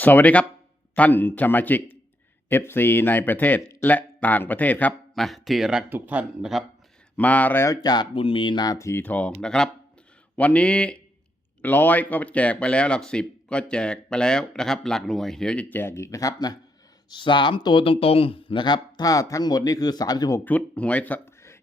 สวัสดีครับ ท่านสมาชิก FC ในประเทศและต่างประเทศครับนะที่รักทุกท่านนะครับ มาแล้วจากบุญมีนาทีทองนะครับ วันนี้ร้อยก็แจกไปแล้วหลักสิบก็แจกไปแล้วนะครับ หลักหน่วย เดี๋ยวจะแจกอีกนะครับนะสามตัวตรงๆนะครับ ถ้าทั้งหมดนี่คือ36ชุดหวยส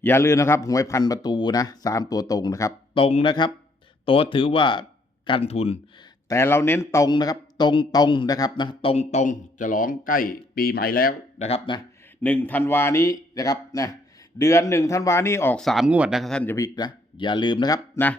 อย่าลืมนะครับหวยพันประตูนะสามตัวตรงนะครับ ตรงนะครับ ตัวถือว่ากันทุน แต่เราเน้นตรงนะครับ ตรงตรงนะครับนะตรงตรงจะร้องใกล้ปีใหม่แล้วนะครับนะหนึ่งธันวานี้นะครับนะเดือนหนึ่งธันวานี้ออกสามงวดนะครับท่านจะพิกนะอย่าลืมนะครับนะ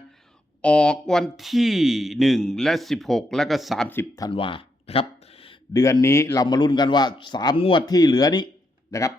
ออกวันที่หนึ่งและสิบหกแล้วก็สามสิบธันวานะครับ เดือนนี้เรามาลุ้นกันว่าสามงวดที่เหลือนี้นะครับ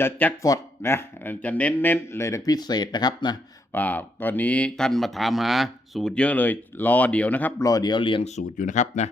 จะแจ็คฟอตนะจะเน้นเน้นๆเลยนะพิเศษนะครับนะว่าตอนนี้ท่านมาถามหาสูตรเยอะเลย รอเดี๋ยวนะครับ รอเดี๋ยวเรียงสูตรอยู่นะครับนะ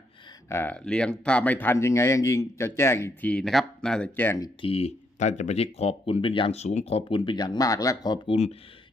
เรียงถ้าไม่ทันยังไงยังยิงจะแจ้งอีกทีนะครับ น่าจะแจ้งอีกที ท่านจะไปที่ขอบคุณเป็นอย่างสูง ขอบคุณเป็นอย่างมากและขอบคุณ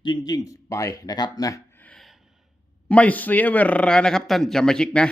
ยิ่งยิ่งไปนะครับนะ ไม่เสียเวลานะครับ ท่านจะมาชิกนะ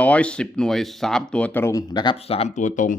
ร้อยสิบหน่วยสามตัวตรงนะครับสามตัวตรง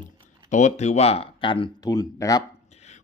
โต๊ดถือว่ากันทุนนะครับ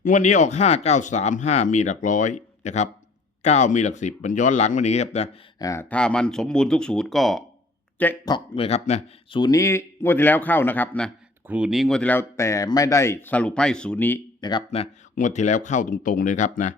งวดนี้ออกห้าเก้าสามห้ามีหลักร้อยนะครับเก้ามีหลักสิบมันย้อนหลังมาอย่างนี้ครับนะอ่าถ้ามันสมบูรณ์ทุกสูตรก็ แจ็คพอกเลยครับนะสูตรนี้งวดที่แล้วเข้านะครับนะครูนี้งวดที่แล้วแต่ไม่ได้สรุปให้สูตรนี้นะครับนะงวดที่แล้วเข้าตรงๆเลยครับนะ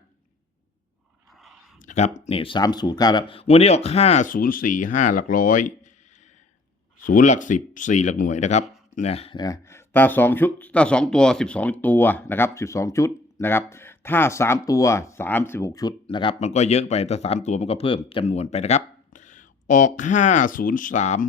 นะครับนี่สามสูตรเข้าแล้วงวดนี้ออกห้าศูนย์สี่ห้าหลักร้อยศูนย์หลักสิบสี่หลักหน่วยนะครับนะนะถ้าสองชุดถ้าสองตัวสิบสองตัวนะครับสิบสองชุดนะครับ ถ้าสามตัวสามสิบหกชุดนะครับ มันก็เยอะไปถ้าสามตัวมันก็เพิ่มจำนวนไปนะครับ ออกห้าศูนย์สาม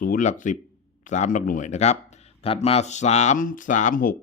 ศูนย์หลักสิบสามหลักหน่วยนะครับ ถัดมาสามสามหก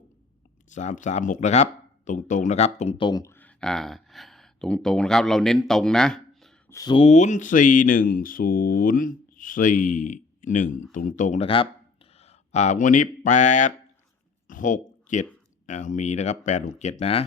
สามสามหกนะครับ ตรงๆนะครับ ตรงๆอ่าตรงๆนะครับเราเน้นตรงนะศูนย์สี่หนึ่งศูนย์สี่หนึ่งตรงๆนะครับอ่าวันนี้แปดหกเจ็ดอ่ามีนะครับแปดหกเจ็ดนะ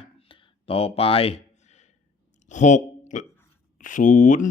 ต่อไปหกศูนย์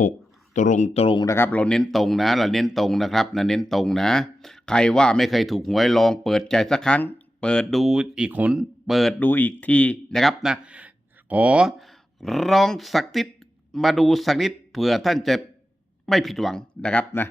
หก ตรงตรงๆนะครับ เราเน้นตรงนะ เราเน้นตรงนะครับนะเน้นตรงนะ ใครว่าไม่เคยถูกหวยลองเปิดใจสักครั้ง เปิดดูอีกหนเปิดดูอีกทีนะครับนะ ขอลองสักนิดมาดูสักนิดเผื่อท่านจะไม่ผิดหวังนะครับนะ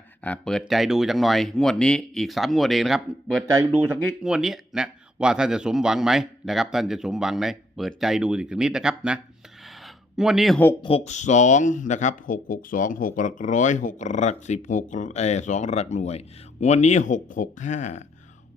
เปิดใจดูจังหน่อย งวดนี้อีกสามงวดเองนะครับ เปิดใจดูสักนิดงวดนี้นะว่าท่านจะสมหวังไหมนะครับ ท่านจะสมหวังไหมเปิดใจดูอีกสักนิดนะครับนะ งวดนี้หกหกสองนะครับหกหกสองหกหลักร้อยหกหลักสิบหกเออสองหลักหน่วย งวดนี้หกหกห้า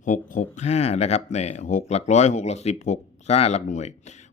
หกหกห้านะครับเนี่ยหกหลักร้อยหกหลักสิบหกห้าหลักหน่วย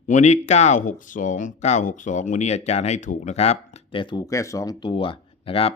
งวดนี้เก้าหกสองเก้าหกสองงวดนี้อาจารย์ให้ถูกนะครับ แต่ถูกแค่สองตัวนะครับ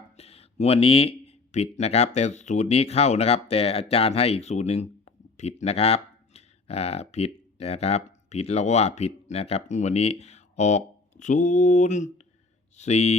งวดนี้ผิดนะครับ แต่สูตรนี้เข้านะครับ แต่อาจารย์ให้อีกสูตรหนึ่งผิดนะครับอ่าผิดนะครับ ผิดเราก็ว่าผิดนะครับ งวดนี้ออก ศูนย์สี่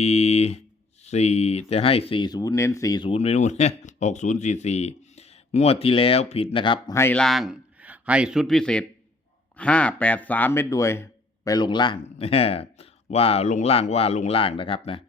สี่จะให้สี่ศูนย์เน้นสี่ศูนย์ไปนู่นออกศูนย์สี่สี่งวดที่แล้วผิดนะครับ ให้ล่าง ให้ชุดพิเศษห้าแปดสามเม็ดด้วย ไปลงล่างว่าลงล่างว่าลงล่างนะครับนะ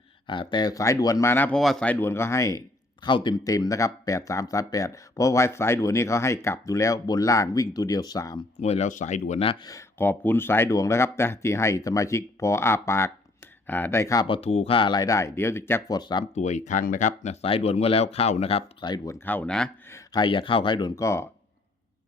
แต่สายด่วนมานะ เพราะว่าสายด่วนก็ให้ เข้าเต็มๆนะครับแปดสามสามแปดเพราะว่าสายด่วนนี่เขาให้กลับอยู่แล้วบนล่างวิ่งตัวเดียวสามงวดแล้วสายด่วนนะ ขอบคุณสายด่วนนะครับนะที่ให้สมาชิกพออ้าปากได้ค่าประตูค่าอะไรได้ เดี๋ยวจะแจ็คฟอร์ดสามตัวอีกครั้งนะครับนะสายด่วนก็แล้วเข้านะครับ สายด่วนเข้านะ ใครอยากเข้าสายด่วนก็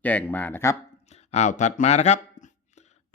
แจ้งมานะครับอ้าวถัดมานะครับ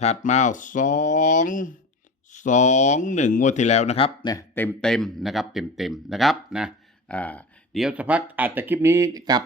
ถัดมาสองสองหนึ่งงวดที่แล้วนะครับเนี่ยเต็มเต็มนะครับ เต็มเต็มนะครับนะ อ่าเดี๋ยวสักพักอาจจะคลิปนี้กลับ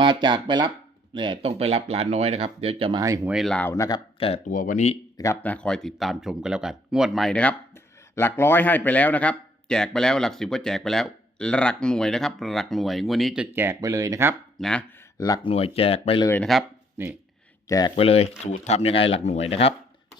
มาจากไปรับเนี่ยต้องไปรับหลานน้อยนะครับ เดี๋ยวจะมาให้หวยลาวนะครับ แก้ตัววันนี้นะครับนะคอยติดตามชมกันแล้วกัน งวดใหม่นะครับ หลักร้อยให้ไปแล้วนะครับ แจกไปแล้วหลักสิบก็แจกไปแล้ว หลักหน่วยนะครับ หลักหน่วยงวดนี้จะแจกไปเลยนะครับนะหลักหน่วยแจกไปเลยนะครับนี่แจกไปเลยสูตรทำยังไงหลักหน่วยนะครับ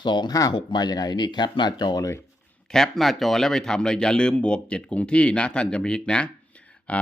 สองห้าหกมายังไงนี่แคปหน้าจอเลย แคปหน้าจอแล้วไปทำเลยอย่าลืมบวกเจ็ดคงที่นะท่านจะม่พิกนะ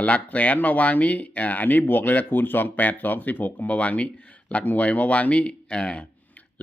หลักแสนมาวางนี้อ่าอันนี้บวกเลยละคูณสองแปดสองสิบหกมาวางนี้ หลักหน่วยมาวางนี้อ่า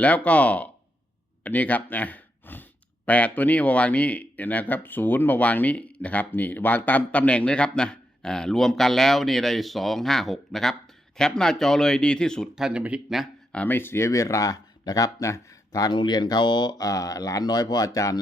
แล้วก็อันนี้ครับนะแปดตัวนี้มาวางนี้นะครับศูนย์มาวางนี้นะครับนี่วางตามตำแหน่งเลยครับนะอ่ารวมกันแล้วนี่ได้สองห้าหกนะครับแคปหน้าจอเลยดีที่สุดท่านจะไม่พิกนะอ่าไม่เสียเวลานะครับนะทางโรงเรียนเขาอ่าหลานน้อยเพราะอาจารย์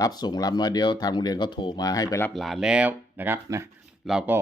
รับส่งลำน้อยเดียว ทางโรงเรียนเขาโทรมาให้ไปรับหลานแล้วนะครับนะ เราก็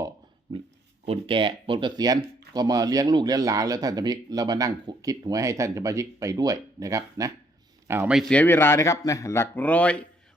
คนแก่คนเกษียณก็มาเลี้ยงลูกเลี้ยงหลานแล้วท่านจะพิกเรามานั่งคิดหวยให้ท่านจะมาพิกไปด้วยนะครับนะอ้าวไม่เสียเวลานะครับนะหลักร้อย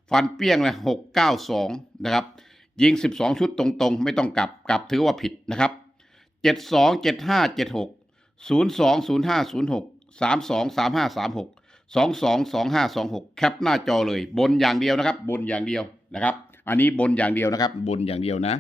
ฟันเปี้ยงเลยหกเก้าสองนะครับยิง12ชุดตรงๆ ไม่ต้องกลับกลับถือว่าผิดนะครับ72 75 76 02 05 06 32 35 36 22 25 26แคปหน้าจอเลย บนอย่างเดียวนะครับ บนอย่างเดียวนะครับ อันนี้บนอย่างเดียวนะครับ บนอย่างเดียวนะ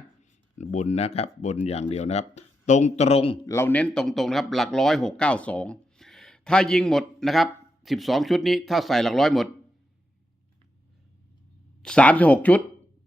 บนนะครับบนอย่างเดียวนะครับ ตรงตรงเราเน้นตรงๆนะครับ หลักร้อยหกเก้าสองถ้ายิงหมดนะครับ12ชุดนี้ถ้าใส่หลักร้อยหมด36ชุด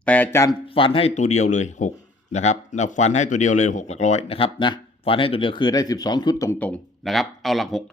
แต่อาจันฟันให้ตัวเดียวเลยหกนะครับนะฟันให้ตัวเดียวเลยหกหลักร้อยนะครับนะฟันให้ตัวเดียวคือได้สิบสองชุดตรงๆนะครับ เอาหลักหก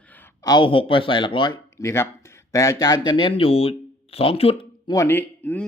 เอาหกไปใส่หลักร้อยนี่ครับ แต่อาจารย์จะเน้นอยู่สองชุดงวดนี้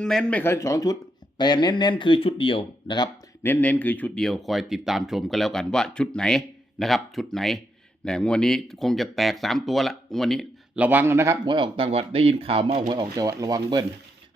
เน้นไม่เคยสองชุด แต่เน้นเน้นๆคือชุดเดียวนะครับ เน้นๆคือชุดเดียวคอยติดตามชมกันแล้วกันว่าชุดไหนนะครับชุดไหนเนี่ยงวดนี้คงจะแตกสามตัวละงวดนี้ระวังนะครับหวยออกต่างจังหวัดได้ยินข่าวมาหวยออกจังหวัดระวังเบิ้ล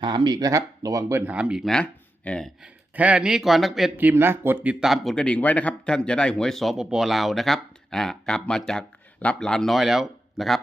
หามอีกนะครับ ระวังเบิ้ลหามอีกนะเออแค่นี้ก่อนนักเอ็ดพิมพ์นะ กดติดตามกดกระดิ่งไว้นะครับ ท่านจะได้หวยสปปลาวนะครับอ่ากลับมาจากรับหลานน้อยแล้วนะครับ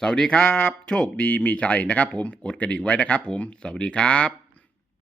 สวัสดีครับ โชคดีมีชัยนะครับ ผมกดกระดิ่งไว้นะครับ ผมสวัสดีครับ